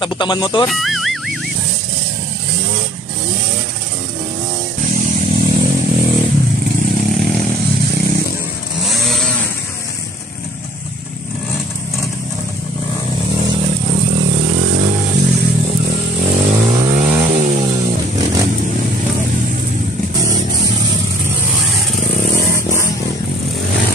kita taman motor?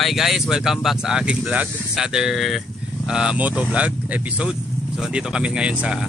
Hi guys, welcome back sa aking vlog, another uh, moto vlog episode. So andito kami ngayon sa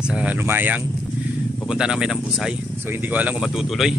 sa Lumayang. Pupunta namin ng Busay. So hindi ko alam kung matutuloy.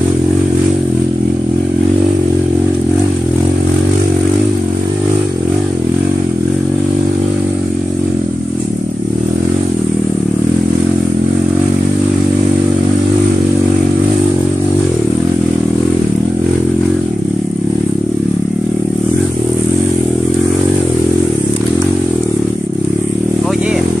Oh yeah.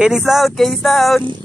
Sound, Kenny Sound.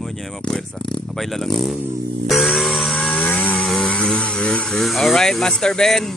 Mo niya mapuwersa. Abay lang. All right, Master Ben.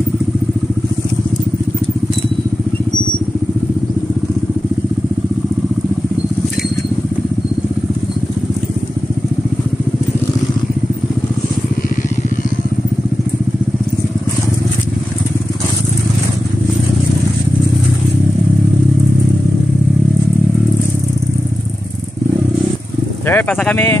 Sir, pasa kami.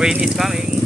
Rain is coming.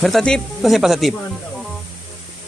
Merta tip, kasi pa sa tip.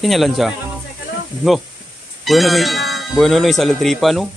Tinyalan siya. No. Bueno no, bueno no isa tripa no.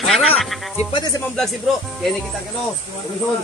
Para, si pwede sa mga vlog si bro. Kaya kita. Komisyon.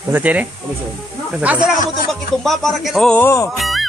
Basta chene? Komisyon. Basta Asa na ka mo tumbak itumba para kaya. Oo, oh,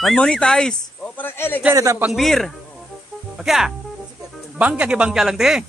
man monetize. Oh, para elegant. Chene ta pang beer. Bangka ke bangka lang te.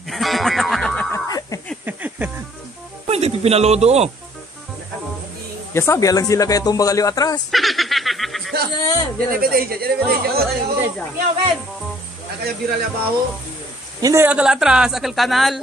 Pwede pipinalodo oh. Ya sabi lang sila kaya tumbang aliw atras. Hindi, akal atras, akal kanal.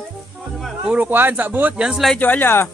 Puro kuhan, sabut. Yan slide yo alya.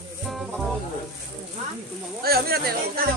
Tayo, mira tayo. Tayo.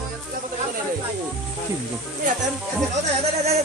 Mira tayo. Tayo, tayo, tayo,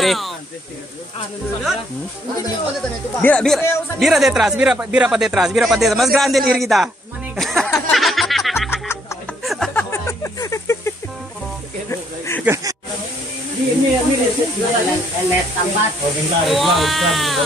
tayo, tayo. Ara, ara, ara, ara, ara. Enta? Ah, jutay na chance. Ay. Di pa sali padre. Bira, bira, bira detrás, bira, pa- bira pa detrás, bira pa detrás. Mas grande el kita.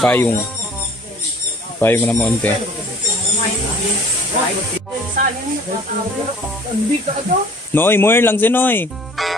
Payung. Payung na monte. Noy, muer lang si Noy.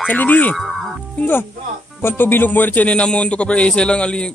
Salidi. Hingga. Kwanto bilog muer siya ni namon to kapar ese lang ali.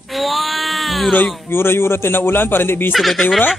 Yura yura yura tinaulan para hindi bisto kay tayura.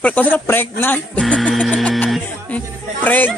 Pre, kasi ka pregnant. Preg.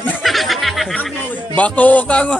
Bako ka nga.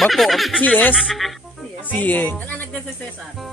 Bako. CS. CS.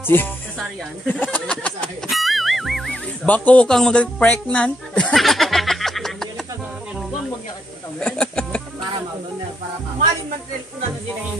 Si Bako kang mag pregnant.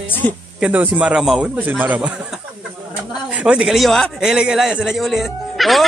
si kendo si Maramaw, ano ba si Maramaw? oh, hindi kaliyo ha. Ele kay laya sila niyo ulit. Oh.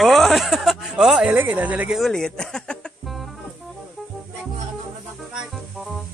Oh. oh,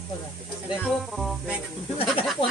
ele kay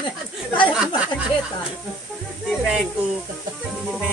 na sila kay ulit.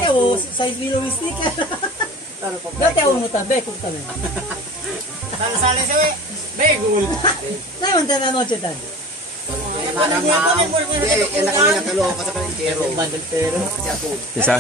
Ewo, size below stick. Dati ako mo tabi, kung tabi. Sali siya, we. Begul. Tayo man tayo mo chetan. Maramang. Eh, enak kami na kalo kasi kalintero. Bandel pero. Isa.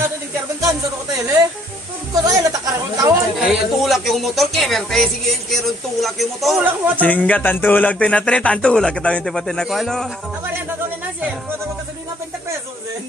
Eh, tulak yung motor. Kaya verte, sige, kero tulak yung motor. Tulak mo. Chinga tantulag tin na tre tantulag katawa tin pati na ko alo. Ako yan, gagawin na siya. Kung ako kasabihin na 20 pesos, eh.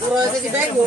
Puro sa si Bego.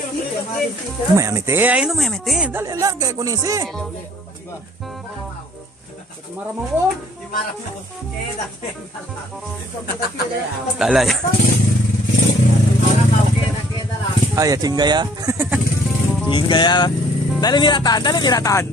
May amete, ay no may amete. Dali larga Marah ya. mau ah, ya. Oh ya, cingga ya. cingga ya. Dali dirataan, dali dirataan.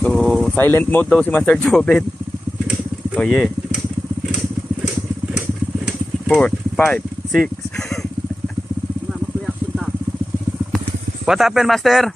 So, silent mode daw si Master Jobin. Oh yeah. 4, 5, 6, What happened, Master?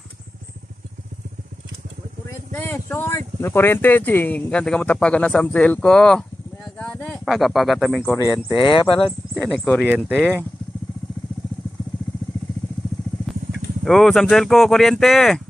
Kurente, short. No kuryente, ching. Ganda ka mo tapagan na samsel ko. May agane. Paga-paga taming kuryente para tiene kuryente. Oh, samsel ko, kuryente.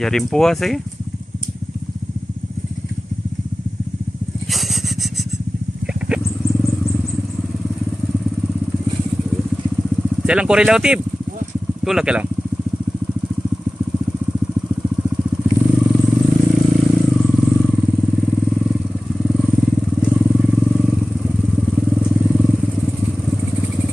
Yarin puas eh. Silang kurilaw tib. Tulak ka lang.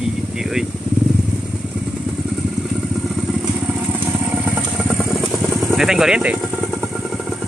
Ii, uy.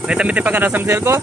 Neta yung kuryente. Neta miti pa ka na samsel ko?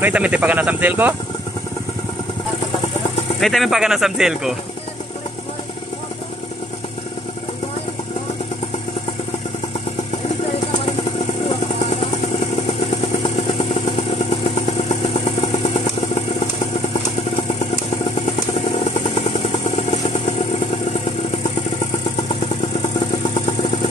Neta miti pa ka na samsel ko? Neta miti pa ka na samsel ko?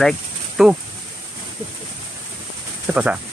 Strike 2. Isa pa sa?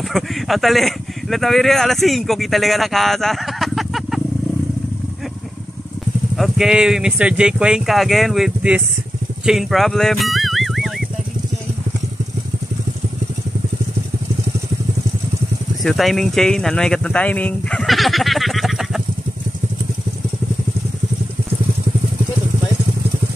Bro. Atale, latawiri alas 5 kita talaga na casa. okay, Mr. Jake Cuenca again with this chain problem. So timing chain, ano ikat na timing?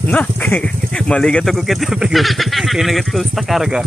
Nga, maligat ako kita pregunta. Kaya nagat ko sa karga.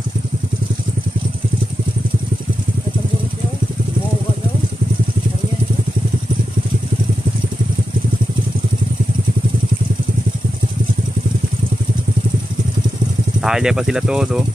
Talya pa sila todo.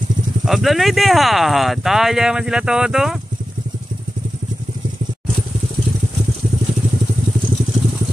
Abla na ideha. Talya man sila todo.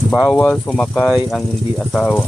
Bawal sumakay ang hindi asawa.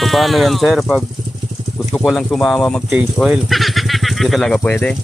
So paano yan sir pag gusto ko lang sumama mag change oil? Hindi talaga pwede.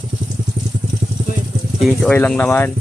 Change oil lang naman.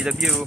Okay, enjoy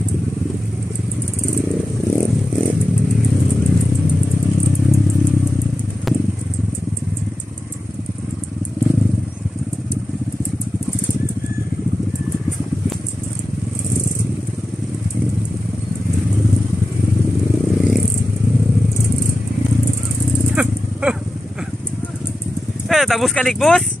tabus ka ligbus?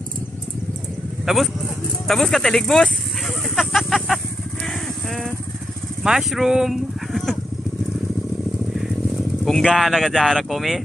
Tabus, tabus ka teligbus? Eh, Mushroom. Kung gana ka dyan ako, me.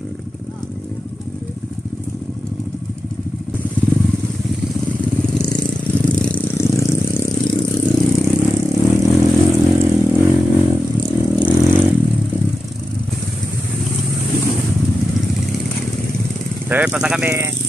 Sir, pasa kami.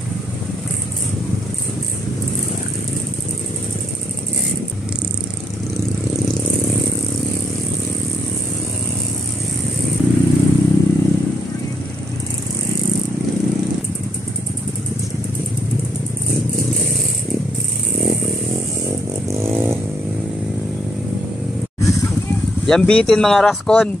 Yan bitin mga raskon.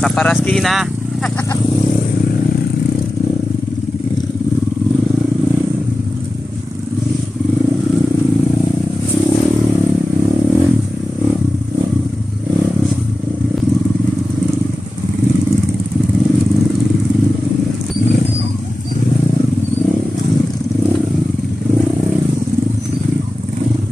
Sa Paraskina.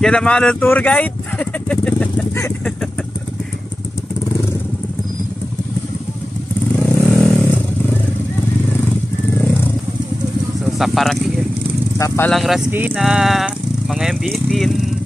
Yan ang mahal tour guide. so, sa paraki, sa palang raskina, mga MB-18.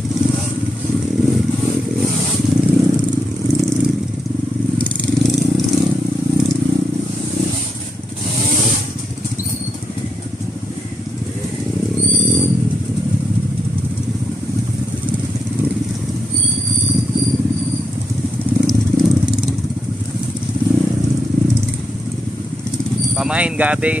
Gabi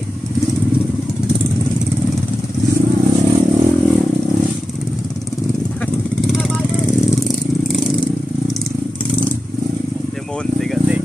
Demonte kasi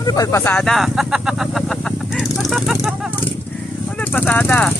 Ano ba pasada? ano pasada?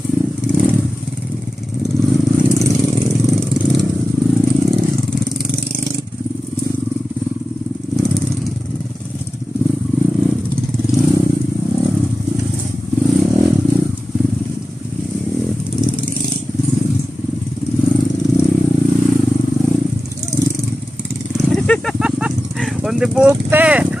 The book te.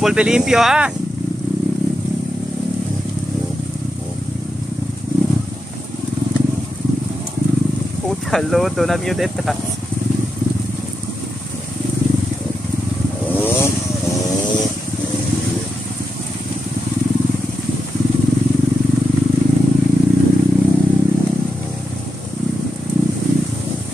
Eriket ka mo bulbe limpyo ha. Puta lodo na mutetas.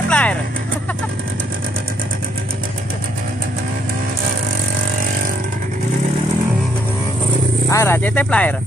Flyer. Ara, flyer.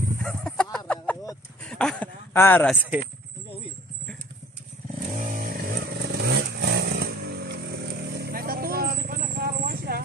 Ara, sí.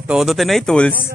Todo tinay tools.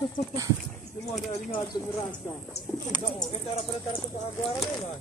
Simona, alinhado, me rasca. Esse era para estar agora, né,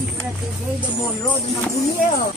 Strategia de Monroe, de Mamunio.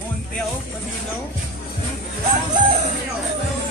Montel, Camino.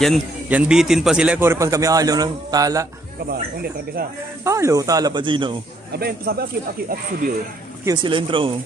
Yan, yan bitin pa sila. Kore pa kami alo ng tala. Kaba, hindi, trapisa. Alo, tala pa sino. Abe, sabi ako, ako, ako subiyo. Kiyo sila intro.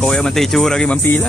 Kuya man tayo tsura kay Mampila.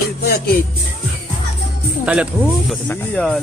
Ito ya, Kate. Talat. Oh, sa saka. Iyan.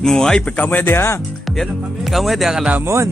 Nguay, pag kamu de ha. Yan, kamu de kalamon.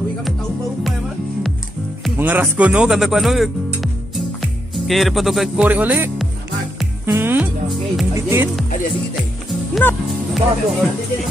Awi kami, tao pa pa yaman. Mga rasko no, kanta ko ano. Kaya pa to kay Kore uli. Hmm? Bitin? Adi, sige tayo. Nap. Bago, hindi din